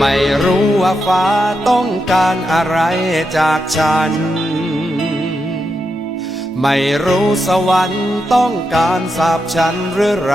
ไม่รู้ว่าฟ้าต้องการอะไรจากฉัน ไม่รู้สวรรค์ต้องการสาบฉันหรือไร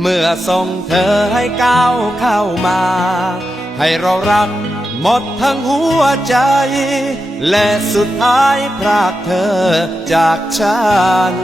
เมื่อส่งเธอให้ก้าวเข้ามา ให้เรารักหมดทั้งหัวใจ และสุดท้ายพรากเธอจากฉัน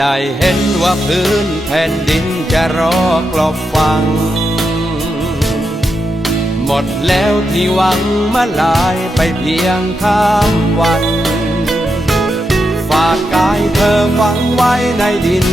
ได้เห็นว่าพื้นแผ่นดินจะรอกลบฟัง หมดแล้วที่หวังมาลายไปเพียงข้ามวัน ฝากกายเธอฝังไว้ในดิน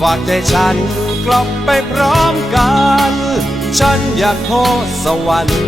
ฝากใจฉันกลับไปพร้อมกัน ฉันอยากโทษสวรรค์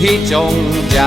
ที่จงใจ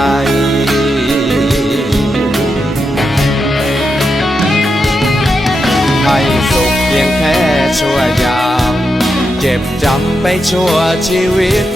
ไปสุขเพียงแค่ชั่วยาม เจ็บจำไปชั่วชีวิต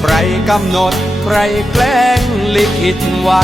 ใครกำหนด ใครแกล้งลิขิตไว้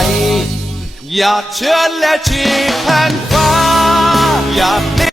อยาเชื่อและชี